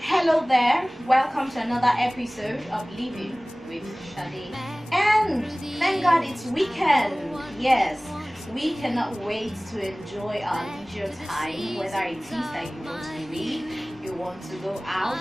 Hello there, welcome to another episode of Living with Shade. And thank God it's weekend. Yes, we cannot wait to enjoy our leisure time, whether it is that you want to read, you want to go out,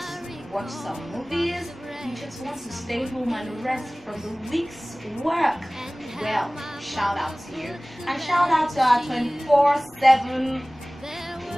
watch some movies, you just want to stay home and rest from the week's work. Well, shout out to you. And shout out to our 24 7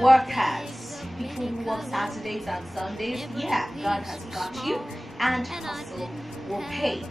workers people who work Saturdays and Sundays, yeah, God has got you, and hustle will pay.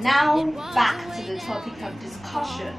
Now, back to the topic of discussion.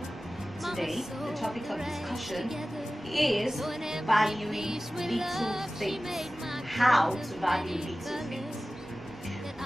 Today, the topic of discussion is valuing little things. How to value little things.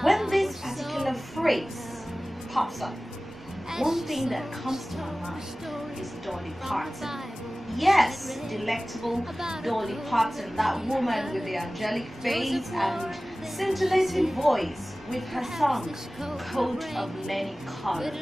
When this particular phrase pops up, one thing that comes to my mind is Dolly Parton. Yes, delectable Dolly Parton, that woman with the angelic face and scintillating voice with her song Coat of Many Colors.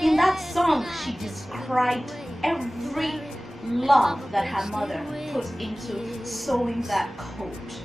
In that song, she described every love that her mother put into sewing that coat.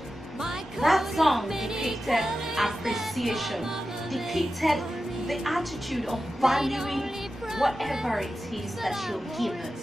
That song depicted appreciation, depicted the attitude of valuing whatever it is that you're given.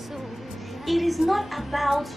It is not about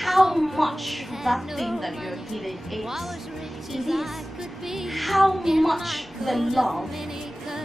how much that thing that you're given is. It is how much the love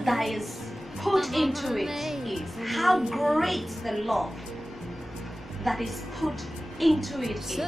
that is put into it is. How great the love that is put into it is.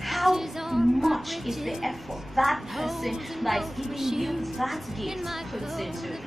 How much is the effort that person that is giving you that gift puts into it?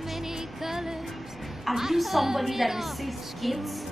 Are you somebody that receives gifts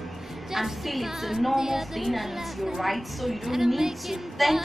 and feel it's a normal thing and it's your right, so you don't need to thank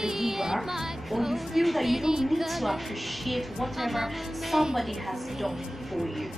the giver, or you feel that you don't need to appreciate whatever somebody has done for you?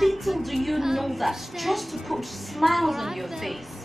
Little do you know that just to put smiles on your face,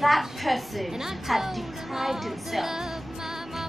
that person had deprived himself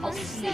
of sleep,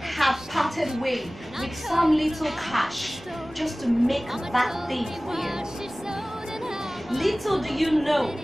had parted way with some little cash just to make that thing for you. Little do you know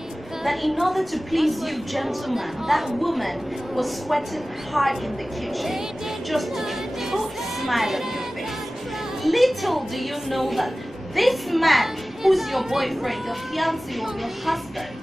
that in order to please you, gentlemen, that woman was sweating hard in the kitchen just to put a smile on your face. Little do you know that this man, who's your boyfriend, your fiance, or your husband,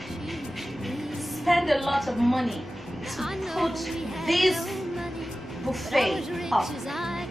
spend a lot of money to put this buffet up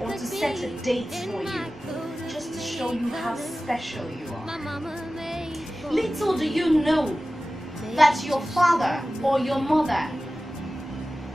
or to set a date for you just to show you how special you are. Little do you know that your father or your mother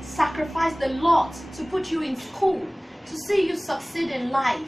sacrificed a lot to put you in school to see you succeed in life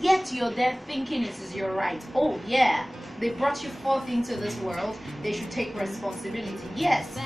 Yet you're there thinking it is your right. Oh, yeah, they brought you forth into this world. They should take responsibility. Yes.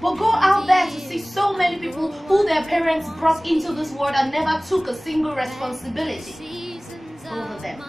But go out there to see so many people who their parents brought into this world and never took a single responsibility over them.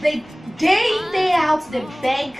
They day in, day out, they beg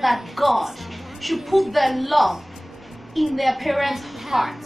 that God should put their love in their parents' heart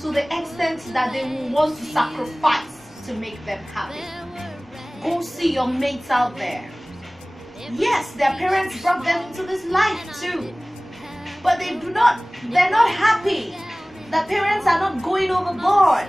to the extent that they will want to sacrifice to make them happy. Go see your mates out there. Yes, their parents brought them into this life too. But they do not, they're not happy. Their parents are not going overboard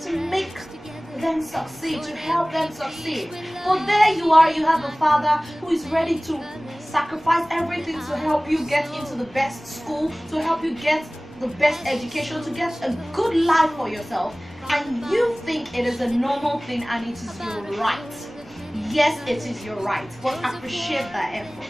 to make them succeed, to help them succeed. But there you are, you have a father who is ready to sacrifice everything to help you get into the best school, to help you get the best education, to get a good life for yourself. And you think it is a normal thing and it is your right. Yes, it is your right, but appreciate that effort.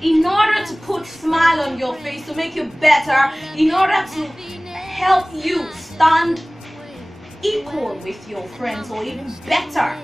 In order to put smile on your face, to make you better, in order to help you stand equal with your friends or even better,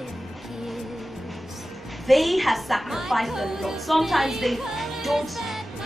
they have sacrificed a lot. Sometimes they don't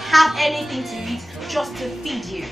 have anything to eat just to feed you.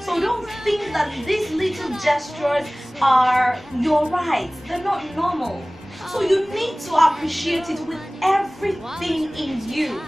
So don't think that these little gestures are your rights. They're not normal. So you need to appreciate it with everything in you.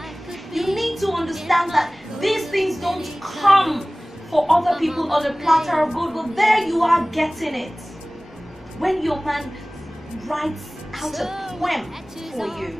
You need to understand that these things don't come for other people on a platter of gold, but there you are getting it. When your man writes out a poem for you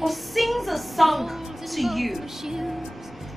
or sings a song to you,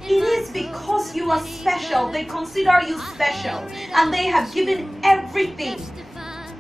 It is because you are special. They consider you special. And they have given everything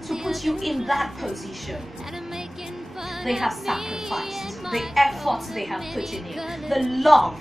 to put you in that position. They have sacrificed the efforts they have put in you, the love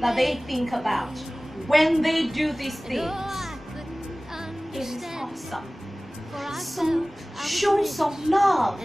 that they think about when they do these things. It is awesome. So show some love.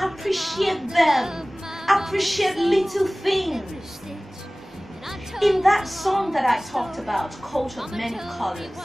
Appreciate them. Appreciate little things. In that song that I talked about, Coat of Many Colors,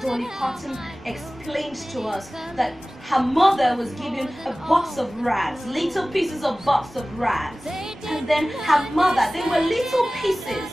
Dolly Parton explained to us that her mother was given a box of rags, little pieces of box of rags. And then her mother, they were little pieces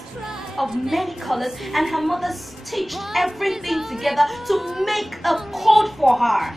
of many colors, and her mother stitched everything together to make a coat for her.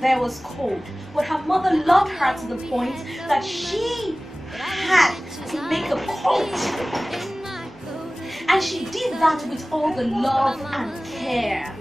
There was cold, but her mother loved her to the point that she had to make a coat. And she did that with all the love and care.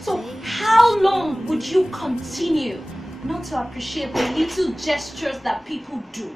So, how long would you continue not to appreciate the little gestures that people do?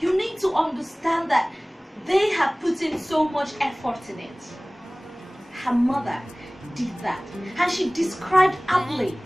You need to understand that they have put in so much effort in it. Her mother did that, and she described aptly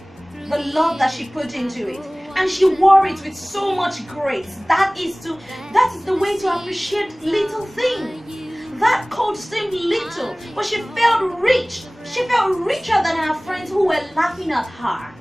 the love that she put into it and she wore it with so much grace. That is to that is the way to appreciate little things. That coat seemed little but she felt rich. She felt richer than her friends who were laughing at her.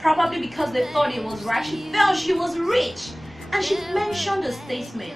Probably because they thought it was right. She felt she was rich. And she mentioned a statement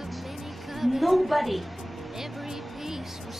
nobody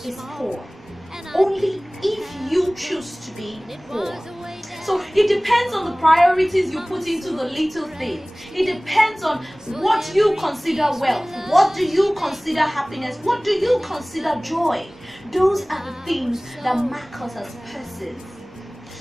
is poor. Only if you choose to be poor. So it depends on the priorities you put into the little things. It depends on what you consider wealth. What do you consider happiness? What do you consider joy? Those are the things that mark us as persons.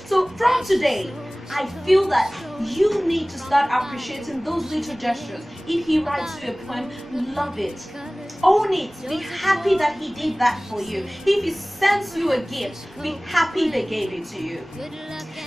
So from today, I feel that you need to start appreciating those little gestures. If he writes you a poem, love it. Own it. Be happy that he did that for you. If he sends you a gift, be happy they gave it to you.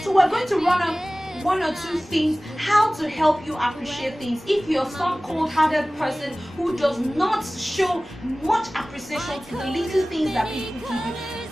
So we're going to run on one or two things how to help you appreciate things if you're some cold-hearted person who does not show much appreciation to the little things that people give you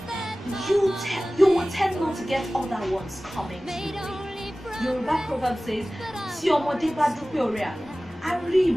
you, you will tend not to get other ones coming to you Yoruba proverb says, tí ọmọdé bá dúpẹ́ oore àná, á rí.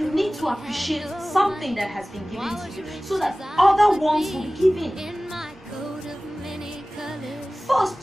You need to appreciate something that has been given to you so that other ones will be given.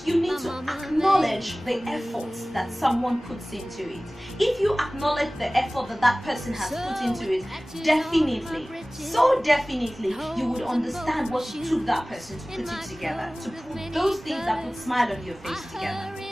You need to acknowledge the efforts that someone puts into it. If you acknowledge the effort that that person has put into it, definitely, so definitely, you would understand what took that person to put it together, to put those things that put smile on your face together.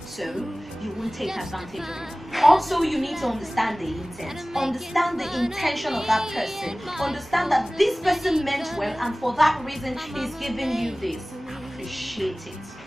So, you won't take advantage of it. Also, you need to understand the intent. Understand the intention of that person. Understand that this person meant well and for that reason is giving you this appreciate it.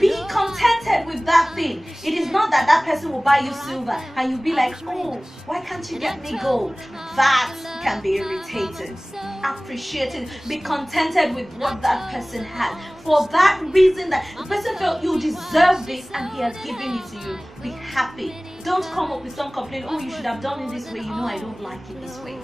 Be contented with that thing. It is not that that person will buy you silver and you'll be like, oh, why can't you get me gold? That can be irritating. Appreciate it. Be contented with what that person had. For that reason that the person felt you deserve this and he has given it to you. Be happy. Don't come up with some complaint, oh, you should have done it this way. You know I don't like it this way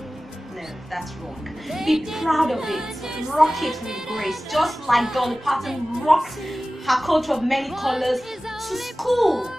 no, that's wrong. Be proud of it. Rock it with grace. Just like Dolly Parton rocked her coat of many colors to school.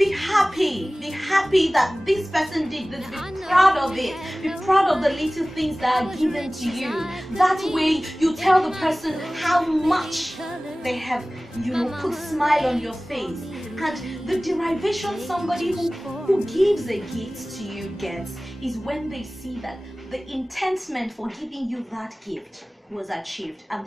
Be happy. Be happy that this person did this. Be proud of it. Be proud of the little things that are given to you. That way you tell the person how much they have, you know, put smile on your face. And the derivation somebody who, who gives a gift to you gets is when they see that the intentment for giving you that gift was achieved. And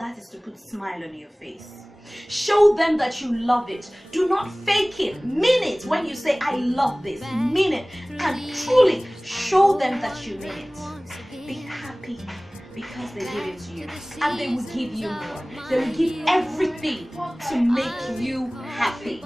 that is to put a smile on your face. Show them that you love it. Do not fake it. Mean it when you say, I love this. Mean it. And truly show them that you mean it. Be happy because they give it to you. And they will give you more. They will give everything to make you happy.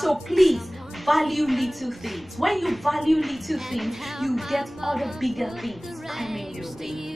So please value little things. When you value little things, you get other bigger things coming your way.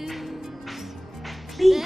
Please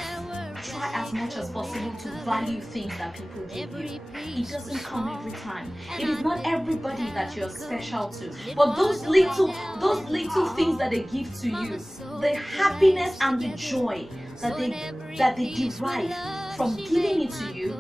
try as much as possible to value things that people give you. It doesn't come every time. It is not everybody that you're special to. But those little, those little things that they give to you, the happiness and the joy that they that they derive from giving it to you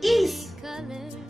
is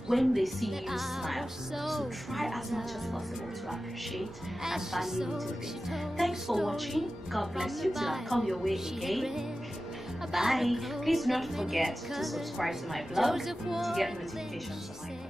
when they see you smile. So try as much as possible to appreciate and value little things. Thanks for watching. God bless you till I come your way again. Bye. Please do not forget to subscribe to my blog to get notifications of my.